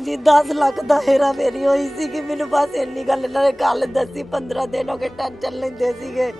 ਭਾਜੀ 10 ਲੱਖ ਦਾ ਹੇਰਾ ਫੇਰੀ ਹੋਈ ਸੀ ਕਿ ਮੈਨੂੰ ਬਸ ਇੰਨੀ ਗੱਲ ਇਹਨਾਂ ਨੇ ਕੱਲ ਦੱਸੀ 15 ਦਿਨ ਹੋ ਗਏ ਟੈਨਸ਼ਨ ਲੈਂਦੇ ਸੀਗੇ।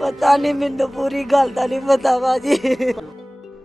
ਪਤਾ ਨਹੀਂ ਮੈਨੂੰ ਪੂਰੀ ਗੱਲ ਦਾ ਨਹੀਂ ਪਤਾ ਭਾਜੀ।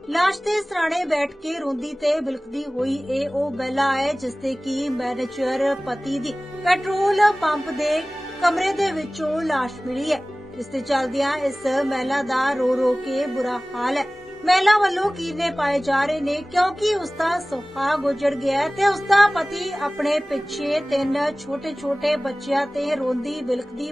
ਲਾਸ਼ ਦੇ ਸਰਾਣੇ ਬੈਠ ਕੇ ਰੋਂਦੀ ਤੇ ਬਿਲਕਦੀ ਹੋਈ ਇਹ ਉਹ ਬੈਲਾ ਹੈ ਜਿਸ ਤੇ ਕੀ ਮੈਨੇਜਰ ਪਤੀ ਦੀ ਪੈਟਰੋਲ ਪੰਪ ਦੇ ਕਮਰੇ ਦੇ ਵਿੱਚੋਂ ਲਾਸ਼ ਮਿਲੀ ਹੈ। ਇਸ ਤੇ ਚੱਲਦਿਆਂ ਇਸ ਮਹਿਲਾ ਦਾ ਰੋ ਰੋ ਕੇ ਬੁਰਾ ਹਾਲ ਹੈ। ਮਹਿਲਾ ਵੱਲੋਂ ਕੀਰਨੇ ਪਾਏ ਜਾ ਰਹੇ ਨੇ ਕਿਉਂਕਿ ਉਸ ਦਾ ਸੁਹਾਗ ਉਜੜ ਗਿਆ ਤੇ ਉਸ ਦਾ ਪਤੀ ਆਪਣੇ ਪਿੱਛੇ ਤਿੰਨ ਛੋਟੇ-ਛੋਟੇ ਬੱਚਿਆਂ ਤੇ ਰੋਂਦੀ ਬਿਲਕਦੀ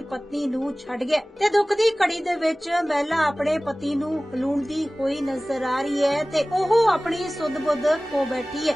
ਪਤਨੀ ਨੂੰ ਛੱਡ ਗਿਆ ਤੇ ਦੁੱਖ ਦੀ ਕੜੀ ਦੇ ਵਿੱਚ ਮਹਿਲਾ ਆਪਣੇ ਪਤੀ ਨੂੰ ਹਲੂਣਦੀ ਹੋਈ ਨਜ਼ਰ ਆ ਰਹੀ ਹੈ ਤੇ ਉਹ ਆਪਣੀ ਸੁਧ-ਬੁੱਧ ਖੋ ਬੈਠੀ ਹੈ।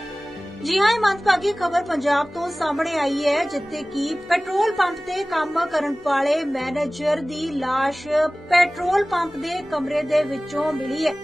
ਜੀ ਹਾਂ, ਇਹ ਮੰਦਭਾਗੀ ਖਬਰ ਪੰਜਾਬ ਤੋਂ ਸਾਹਮਣੇ ਆਈ ਹੈ, ਜਿੱਥੇ ਕਿ ਪੈਟਰੋਲ ਪੰਪ ਤੇ ਕੰਮ ਕਰਨ ਵਾਲੇ ਮੈਨੇਜਰ ਦੀ ਲਾਸ਼ ਪੈਟਰੋਲ ਪੰਪ ਦੇ ਕਮਰੇ ਦੇ ਵਿੱਚੋਂ ਮਿਲੀ ਹੈ।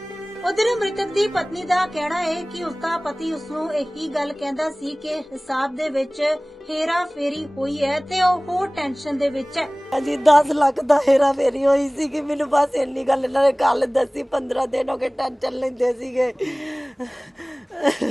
ਉਧਰ ਮ੍ਰਿਤਕ ਦੀ ਪਤਨੀ ਦਾ ਕਹਿਣਾ ਹੈ ਕਿ ਉਸਦਾ ਪਤੀ ਉਸ ਨੂੰ ਇਹੀ ਗੱਲ ਕਹਿੰਦਾ ਸੀ ਕਿ ਹਿਸਾਬ ਦੇ ਵਿੱਚ ਹੇਰਾ ਫੇਰੀ ਹੋਈ ਹੈ ਤੇ ਉਹ ਟੈਨਸ਼ਨ ਦੇ ਵਿੱਚ ਹੈ। ਭਾਜੀ 10 ਲੱਖ ਦਾ ਹੇਰਾ ਫੇਰੀ ਹੋਈ ਸੀ ਕਿ ਮੈਨੂੰ ਬਸ ਇੰਨੀ ਗੱਲ ਇਹਨਾਂ ਨੇ ਕੱਲ ਦੱਸੀ 15 ਦਿਨ ਹੋ ਗਏ ਟੈਨਸ਼ਨ ਲੈਂਦੇ ਸੀਗੇ।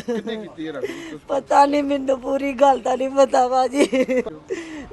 ਕਿੰਨੇ ਕੀਤੀ ਹੈ ਰਾਤੀ ਪਤਾ ਨਹੀਂ ਮੈਨੂੰ ਪੂਰੀ ਗੱਲ ਦਾ ਨਹੀਂ ਪਤਾ ਭਾਜੀ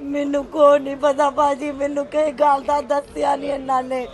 ਮੈਨੂੰ ਕੋਈ ਨਹੀਂ ਪਤਾ ਭਾਜੀ ਮੈਨੂੰ ਕਈ ਗੱਲ ਦਾ ਦੱਸਿਆ ਨਹੀਂ ਇਹਨਾਂ ਨੇ।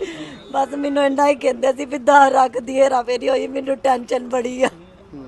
ਬਸ ਮੈਨੂੰ ਇੰਨਾ ਹੀ ਕਹਿੰਦੇ ਸੀ ਵੀ ਦਾ ਰੱਖ ਦੀ ਹੇਰਾ ਫੇਰੀ ਹੋਈ ਮੈਨੂੰ ਟੈਨਸ਼ਨ ਬੜੀ ਆ। ਹੂੰ।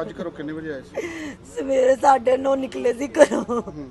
ਅੱਜ ਕਰੋ ਕਿੰਨੇ ਵਜੇ ਆਏ ਸੀ? ਸਵੇਰੇ ਸਾਡੇ ਨੌ ਨਿਕਲੇ ਸੀ ਘਰੋਂ। ਹੂੰ।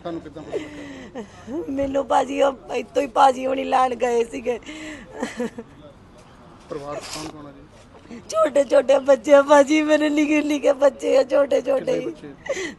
ਤੁਹਾਨੂੰ ਕਿੱਦਾਂ ਪਤਾ ਲੱਗਾ? ਮੈਨੂੰ ਭਾਜੀ ਉਹ ਇੱਥੋਂ ਹੀ ਭਾਜੀ ਹੋਣੀ ਲੈਣ ਗਏ ਸੀਗੇ। ਪਰਿਵਾਰ 'ਚ ਕੌਣ ਕੌਣ ਹੈ ਜੀ? ਛੋਟੇ ਛੋਟੇ ਬੱਚੇ ਆ ਭਾਜੀ ਮੇਰੇ ਨਿੱਕੇ ਨਿੱਕੇ ਬੱਚੇ ਆ ਛੋਟੇ ਛੋਟੇ ਹੀ।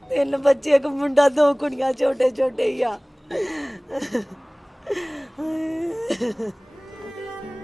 ਤਿੰਨ ਬੱਚੇ ਇੱਕ ਮੁੰਡਾ ਦੋ ਕੁੜੀਆਂ ਛੋਟੇ ਛੋਟੇ ਹੀ ਆ।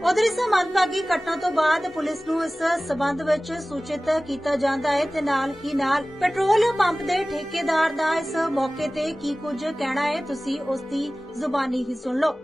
ਉਧਰ ਇਸ ਮੰਦਭਾਗੀ ਘਟਨਾ ਤੋਂ ਬਾਅਦ ਪੁਲਿਸ ਨੂੰ ਇਸ ਸਬੰਧ ਵਿੱਚ ਸੂਚਿਤ ਕੀਤਾ ਜਾਂਦਾ ਹੈ ਤੇ ਨਾਲ ਹੀ ਨਾਲ ਪੈਟਰੋਲ ਪੰਪ ਦੇ ਠੇਕੇਦਾਰ ਦਾ ਇਸ ਮੌਕੇ ਤੇ ਕੀ ਕੁਝ ਕਹਿਣਾ ਹੈ ਤੁਸੀਂ ਉਸ ਦੀ ਜ਼ੁਬਾਨੀ ਹੀ ਸੁਣ ਲਓ।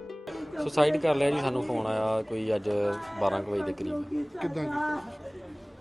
ਸੁਸਾਈਡ ਕਰ ਲਿਆ ਜੀ ਸਾਨੂੰ ਫੋਨ ਆਇਆ ਕੋਈ ਅੱਜ 12 ਕੁ ਵਜੇ ਦੇ ਕਰੀਬ। ਕਿੱਦਾਂ ਕੀਤਾ?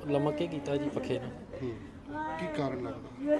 ਲਮਕ ਕੇ ਕੀਤਾ ਜੀ ਪੱਖੇ ਨਾਲ ਹੂੰ। ਕੀ ਕਾਰਨ ਲੱਗਦਾ?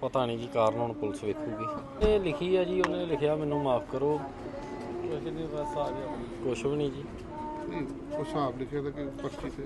ਪਤਾ ਨਹੀਂ ਜੀ ਕਾਰਨ ਹੁਣ ਪੁਲਿਸ ਵੇਖੂਗੀ। ਇਹ ਲਿਖੀ ਆ ਜੀ ਉਹਨੇ ਲਿਖਿਆ ਮੈਨੂੰ ਮਾਫ ਕਰੋ। ਕਿੰਨੇ ਬਸ ਆ ਗਿਆ। ਕੁਛ ਵੀ ਨਹੀਂ ਜੀ। ਨਹੀਂ ਉਹ ਹਿਸਾਬ ਲਿਖਿਆ ਤਾਂ ਕਿ ਪਰਚੀ ਤੇ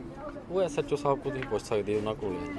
ਉਹ ਐਸਐਚਓ ਸਾਹਿਬ ਕੋਲ ਤੁਸੀਂ ਪੁੱਛ ਸਕਦੇ ਹੋ ਉਹਨਾਂ ਕੋਲ ਹੈ ਜੀ।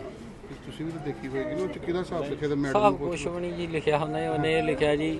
ਤੁਸੀਂ ਵੀ ਤਾਂ ਦੇਖੀ ਹੋਏਗੀ ਨਾ ਉਹ 'ਚ ਕਿਹਦਾ ਹਿਸਾਬ ਲਿਖਿਆ ਤਾਂ ਮੈਡਮ ਸਾਹਿਬ ਨੂੰ ਕੁਛ ਪੁੱਛ ਵੀ ਨਹੀਂ ਜੀ ਲਿਖਿਆ ਉਹਨੇ ਉਹਨੇ ਇਹ ਲਿਖਿਆ ਜੀ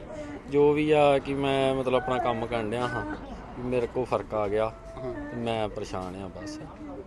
ਜੋ ਵੀ ਆ ਕਿ ਮੈਂ ਮਤਲਬ ਆਪਣਾ ਕੰਮ ਕਰਨ ਡਿਆ ਹਾਂ ਵੀ ਮੇਰੇ ਕੋਲ ਫ਼ਰਕ ਆ ਗਿਆ ਹਾਂ। ਤੇ ਮੈਂ ਪਰੇਸ਼ਾਨ ਆ ਬਸ।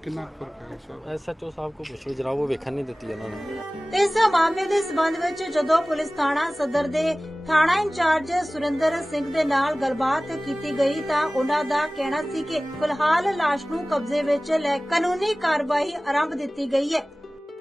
ਕਿੰਨਾ ਕੁ ਫ਼ਰਕ ਹੈ ਸਾਹਿਬ ਐਸਐਚਓ ਸਾਹਿਬ ਕੋਲ ਪੁੱਛ ਲਓ ਜਨਾਬ ਉਹ ਵੇਖਣ ਨਹੀਂ ਦਿੱਤੀ ਉਹਨਾਂ ਨੇ। ਤੇ ਇਸ ਮਾਮਲੇ ਦੇ ਸਬੰਧ ਵਿੱਚ ਜਦੋਂ ਪੁਲਿਸ ਥਾਣਾ ਸਦਰ ਦੇ ਥਾਣਾ ਇੰਚਾਰਜ ਸੁਰਿੰਦਰ ਸਿੰਘ ਦੇ ਨਾਲ ਗੱਲਬਾਤ ਕੀਤੀ ਗਈ ਤਾਂ ਉਹਨਾਂ ਦਾ ਕਹਿਣਾ ਸੀ ਕਿ ਫਿਲਹਾਲ ਲਾਸ਼ ਨੂੰ ਕਬਜ਼ੇ ਵਿੱਚ ਲੈ ਕਾਨੂੰਨੀ ਕਾਰਵਾਈ ਆਰੰਭ ਦਿੱਤੀ ਗਈ ਹੈ।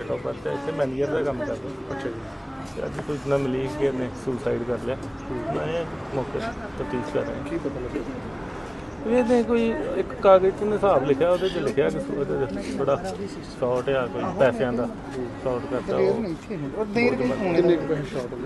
ਡੇਟ ਆਫ ਬਰਥ ਹੈ ਇੱਥੇ ਮੈਨੇਜਰ ਦਾ ਕੰਮ ਕਰਦਾ ਅੱਛਾ ਜੀ। ਤੇ ਅੱਜ ਸੂਚਨਾ ਮਿਲੀ ਕਿ ਇਹਨੇ ਸੁਸਾਈਡ ਕਰ ਲਿਆ। ਮੈਂ ਮੌਕੇ ਤਫਤੀਸ਼ ਕਰ ਰਿਹਾ। ਕੀ ਪਤਾ ਲੱਗਿਆ? ਇਹਦੇ ਕੋਈ ਇੱਕ ਕਾਗਜ਼ 'ਚ ਹਿਸਾਬ ਲਿਖਿਆ ਉਹਦੇ 'ਚ ਲਿਖਿਆ ਕਿ ਉਹਦੇ 'ਚ ਥੋੜਾ ਸ਼ਾਰਟ ਆ ਕੋਈ ਪੈਸਿਆਂ ਦਾ ਸ਼ਾਰਟ ਕਰਤਾ ਉਹ। ਕਿੰਨੇ ਕੁ ਪੈਸੇ ਸ਼ਾਰਟ ਹੋ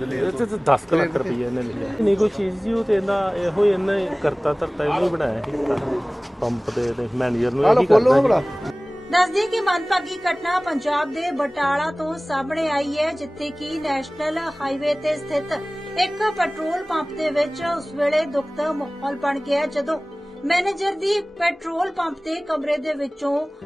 ਗਏ ਇਹਦੇ 'ਚ 10 ਕੁ ਲੱਖ ਰੁਪਏ ਇਹਨੇ ਲਿਖਿਆ। ਨਹੀਂ ਕੋਈ ਚੀਜ਼ ਜੀ ਉਹ ਤੇ ਇਹਦਾ ਇਹੋ ਹੀ ਇਹਨੇ ਕਰਤਾ ਧਰਤਾ ਇਹਨੂੰ ਹੀ ਬਣਾਇਆ ਸੀ। ਪੰਪ ਦੇ ਤੇ ਮੈਨੇਜਰ ਨੂੰ ਇਹੀ ਕਰਦਾ ਸੀ। ਦੱਸਦੀ ਕਿ ਮੰਦਭਾਗੀ ਘਟਨਾ ਪੰਜਾਬ ਦੇ ਬਟਾਲਾ ਤੋਂ ਸਾਹਮਣੇ ਆਈ ਹੈ, ਜਿੱਥੇ ਕਿ ਨੈਸ਼ਨਲ ਹਾਈਵੇ ਤੇ ਸਥਿਤ ਇੱਕ ਪੈਟਰੋਲ ਪੰਪ ਦੇ ਵਿੱਚ ਉਸ ਵੇਲੇ ਦੁੱਖ ਮਾਹੌਲ ਬਣ ਗਿਆ, ਜਦੋਂ ਮੈਨੇਜਰ ਦੀ ਪੈਟਰੋਲ ਪੰਪ ਦੇ ਕਮਰੇ ਦੇ ਵਿੱਚੋਂ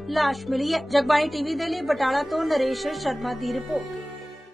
ਲਾਸ਼ ਮਿਲੀ ਹੈ। ਜਗਬਾਣੀ ਟੀਵੀ ਦੇ ਲਈ ਬਟਾਲਾ ਤੋਂ ਨਰੇਸ਼ ਸ਼ਰਮਾ ਦੀ ਰਿਪੋਰਟ।